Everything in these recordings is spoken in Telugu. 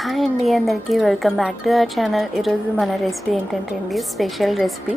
హాయ్ అండి అందరికీ welcome back to our channel. ఈరోజు మన రెసిపీ ఏంటంటే అండి స్పెషల్ రెసిపీ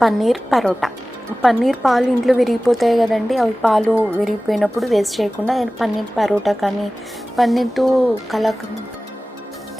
పన్నీర్ పరోటా. పన్నీర్ పాలు ఇంట్లో విరిగిపోతాయి కదండి అవి పాలు విరిగిపోయినప్పుడు వేస్ట్ చేయకుండా పన్నీర్ పరోటా కానీ పన్నీర్తో కలక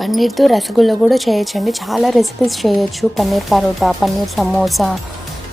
పన్నీర్తో రసగుల్లా కూడా చేయొచ్చండి. చాలా రెసిపీస్ చేయొచ్చు పన్నీర్ పరోటా పన్నీర్ సమోసా.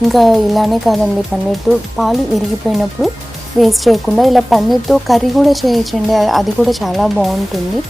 ఇంకా ఇలానే కాదండి పన్నీర్తో పాలు విరిగిపోయినప్పుడు వేస్ట్ చేయకుండా ఇలా పన్నీర్తో కర్రీ కూడా చేయొచ్చండి. అది కూడా చాలా బాగుంటుంది.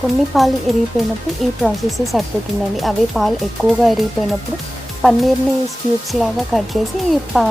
కొన్ని పాలు ఇరిగిపోయినప్పుడు ఈ ప్రాసెస్ సరిపోతుందండి. అవి పాలు ఎక్కువగా ఇరిగిపోయినప్పుడు పన్నీర్ని క్యూబ్స్ లాగా కట్ చేసి పా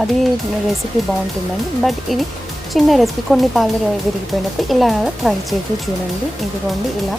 అది రెసిపీ బాగుంటుందండి. బట్ ఇది చిన్న రెసిపీ కొన్ని పాలు విరిగిపోయినప్పుడు ఇలా ట్రై చేసి చూడండి. ఇదిగోండి ఇలా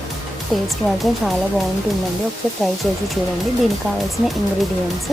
టేస్ట్ మాత్రం చాలా బాగుంటుందండి. ఒకసారి ట్రై చేసి చూడండి. దీనికి కావాల్సిన ingredients.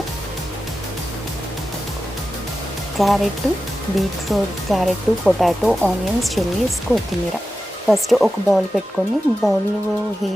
Carrot beetroot carrot potato onions chillies కొత్తిమీర. ఫస్ట్ ఒక బౌల్ పెట్టుకొని బౌల్ హీ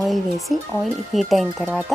ఆయిల్ వేసి ఆయిల్ హీట్ అయిన తర్వాత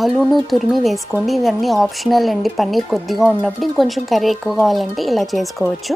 ఆలూను తురిమి వేసుకోండి. ఇవన్నీ ఆప్షనల్ అండి. పన్నీర్ కొద్దిగా ఉన్నప్పుడు ఇంకొంచెం కర్రీ ఎక్కువ కావాలంటే ఇలా చేసుకోవచ్చు.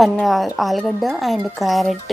పన్న ఆలుగడ్డ అండ్ క్యారెట్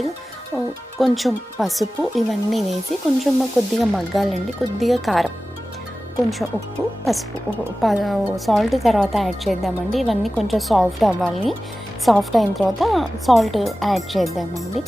కొంచెం పసుపు ఇవన్నీ వేసి కొంచెం కొద్దిగా మగ్గాలండి. కొద్దిగా కారం. కొంచెం ఉప్పు పసుపు సాల్ట్ తర్వాత యాడ్ చేద్దామండి. ఇవన్నీ కొంచెం సాఫ్ట్ అవ్వాలి. సాఫ్ట్ అయిన తర్వాత సాల్ట్ యాడ్ చేద్దామండి.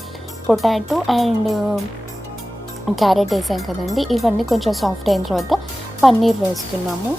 పొటాటో అండ్ క్యారెట్ వేసాం కదండి. ఇవన్నీ కొంచెం సాఫ్ట్ అయిన తర్వాత పన్నీర్ వేస్తున్నాము.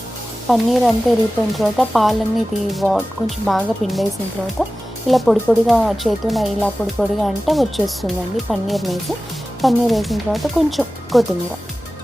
పన్నీర్ అంతా ఎరిగిపోయిన తర్వాత పాలన్నీ ఇది వా కొంచెం బాగా పిండేసిన తర్వాత ఇలా పొడి పొడిగా చేతున ఇలా పొడి పొడిగా అంటే వచ్చేస్తుందండి పన్నీర్ వేసి. పన్నీర్ వేసిన తర్వాత కొంచెం కొత్తిమీర.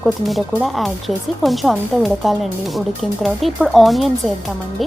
కొత్తిమీర కూడా యాడ్ చేసి కొంచెం అంతా ఉడకాలండి. ఉడికిన తర్వాత ఇప్పుడు ఆనియన్స్ వేద్దామండి.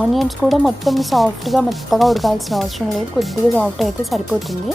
ఆనియన్స్ కూడా మొత్తం సాఫ్ట్గా మెత్తగా ఉడకాల్సిన అవసరం లేదు. కొద్దిగా సాఫ్ట్ అయితే సరిపోతుంది.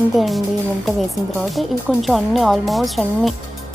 అంతే అండి. ఇదంతా వేసిన తర్వాత ఇవి కొంచెం అన్నీ ఆల్మోస్ట్ అన్నీ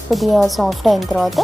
కొద్దిగా సాఫ్ట్ అయిన తర్వాత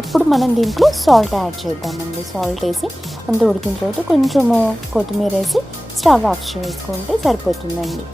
ఇప్పుడు మనం దీంట్లో సాల్ట్ యాడ్ చేద్దామండి. సాల్ట్ వేసి అంత ఉడికిన తర్వాత కొంచెము కొత్తిమీర వేసి స్టవ్ ఆఫ్ చేసుకుంటే సరిపోతుందండి.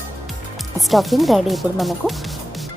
Stuffing ready. ఇప్పుడు మనకు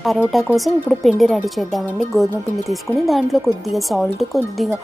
పరోటా కోసం ఇప్పుడు పిండి రెడీ చేద్దామండి. గోధుమ పిండి తీసుకుని దాంట్లో కొద్దిగా సాల్ట్ కొద్దిగా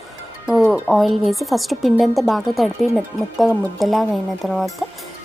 ఆయిల్ వేసి ఫస్ట్ పిండి అంతా బాగా తడిపి మెత్తగా ముద్దలాగా అయిన తర్వాత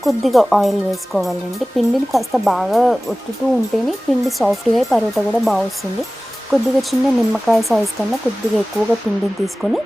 కొద్దిగా ఆయిల్ వేసుకోవాలండి. పిండిని కాస్త బాగా ఒత్తుతూ ఉంటేనే పిండి సాఫ్ట్గా పరోటా కూడా బాగా వస్తుంది. కొద్దిగా చిన్న నిమ్మకాయ సైజ్ కన్నా కొద్దిగా ఎక్కువగా పిండిని తీసుకొని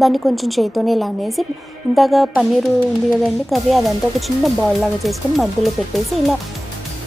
దాన్ని కొంచెం చేతితోనే ఇలా అనేసి ఇంతగా పన్నీరు ఉంది కదండి కర్రీ అదంతా ఒక చిన్న బౌల్ లాగా చేసుకొని మధ్యలో పెట్టేసి ఇలా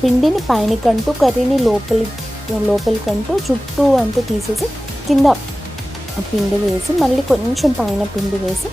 పిండిని పైనకంటూ కర్రీని లోపలి లోపలికంటూ చుట్టూ అంతా తీసేసి కింద పిండి వేసి మళ్ళీ కొంచెం పైన పిండి వేసి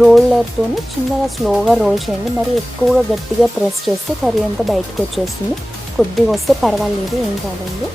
రోలర్తో చిన్నగా స్లోగా రోల్ చేయండి. మరి ఎక్కువగా గట్టిగా ప్రెస్ చేస్తే కర్రీ అంతా బయటకు వచ్చేస్తుంది. కొద్దిగా వస్తే పర్వాలేదు ఏం కాదండి.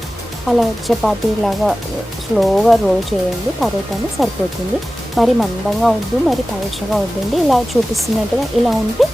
అలా చపాతీ లాగా స్లోగా రోల్ చేయండి. పరోటాని సరిపోతుంది. మరి మందంగా వద్దు మరి పలుచగా వద్దండి. ఇలా చూపిస్తున్నట్టుగా ఇలా ఉంటే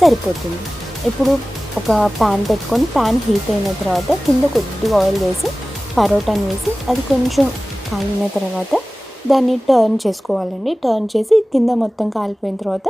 సరిపోతుంది. ఇప్పుడు ఒక ప్యాన్ పెట్టుకొని ప్యాన్ హీట్ అయిన తర్వాత కింద కొద్దిగా ఆయిల్ వేసి పరోటాని వేసి అది కొంచెం కాలిన తర్వాత దాన్ని టర్న్ చేసుకోవాలండి. టర్న్ చేసి కింద మొత్తం కాలిపోయిన తర్వాత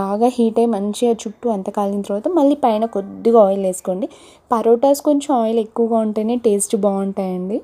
బాగా హీట్ అయ్యి మంచిగా చుట్టూ అంత కాలిన తర్వాత మళ్ళీ పైన కొద్దిగా ఆయిల్ వేసుకోండి. పరోటాస్ కొంచెం ఆయిల్ ఎక్కువగా ఉంటేనే టేస్ట్ బాగుంటాయండి.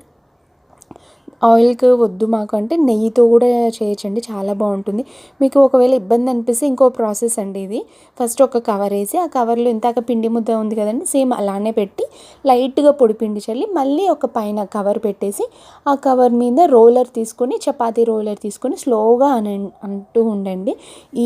ఆయిల్కి వద్దు మాకు అంటే నెయ్యితో కూడా చేయొచ్చండి చాలా బాగుంటుంది. మీకు ఒకవేళ ఇబ్బంది అనిపిస్తే ఇంకో ప్రాసెస్ అండి ఇది. ఫస్ట్ ఒక కవర్ వేసి ఆ కవర్లో ఇంతాక పిండి ముద్ద ఉంది కదండి సేమ్ అలానే పెట్టి లైట్గా పొడి పిండి చల్లి మళ్ళీ ఒక పైన కవర్ పెట్టేసి ఆ కవర్ మీద రోలర్ తీసుకొని చపాతీ రోలర్ తీసుకొని స్లోగా అని అంటూ ఉండండి.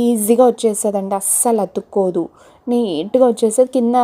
ఈజీగా వచ్చేస్తుందండి అస్సలు అతుక్కోదు నీట్గా వచ్చేస్తుంది కింద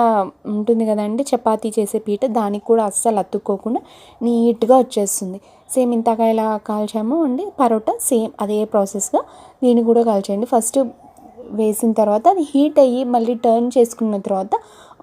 ఉంటుంది కదండి చపాతీ చేసే పీట దానికి కూడా అస్సలు అతుక్కోకుండా నీట్గా వచ్చేస్తుంది. సేమ్ ఇంతగా ఇలా కాల్చాము అండి పరోటా సేమ్ అదే ప్రాసెస్గా దీన్ని కూడా కాల్చేయండి. ఫస్ట్ వేసిన తర్వాత అది హీట్ అయ్యి మళ్ళీ టర్న్ చేసుకున్న తర్వాత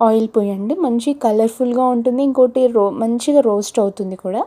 ఆయిల్ పోయండి. మంచి కలర్ఫుల్గా ఉంటుంది ఇంకోటి రో మంచిగా రోస్ట్ అవుతుంది కూడా.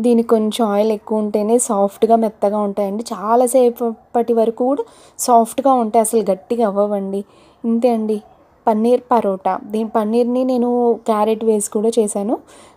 దీనికి కొంచెం ఆయిల్ ఎక్కువ ఉంటేనే సాఫ్ట్గా మెత్తగా ఉంటాయండి. చాలాసేపటి వరకు కూడా సాఫ్ట్గా ఉంటాయి. అసలు గట్టిగా అవ్వవండి. ఇంతే అండి. పన్నీర్ పరోటా. దీని పన్నీర్ని నేను క్యారెట్ వేసి కూడా చేశాను.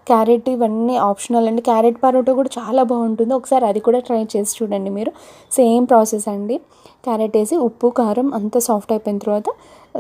క్యారెట్ ఇవన్నీ ఆప్షనల్ అండి. క్యారెట్ పరోటా కూడా చాలా బాగుంటుంది. ఒకసారి అది కూడా ట్రై చేసి చూడండి మీరు. సేమ్ ప్రాసెస్ అండి. క్యారెట్ వేసి ఉప్పు కారం అంతా సాఫ్ట్ అయిపోయిన తర్వాత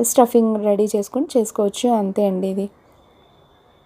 స్టఫింగ్ రెడీ చేసుకొని చేసుకోవచ్చు. అంతే అండి ఇది.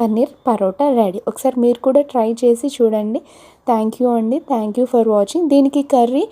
పన్నీర్ పరోటా రెడీ. ఒకసారి మీరు కూడా ట్రై చేసి చూడండి. థ్యాంక్ యూ అండి. Thank you for watching. దీనికి కర్రీ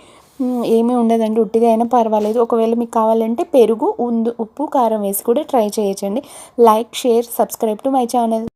ఏమీ ఉండదండి. ఉట్టిగా అయినా పర్వాలేదు. ఒకవేళ మీకు కావాలంటే పెరుగు ఉందు ఉప్పు కారం వేసి కూడా ట్రై చేయొచ్చండి. Like share subscribe to my channel.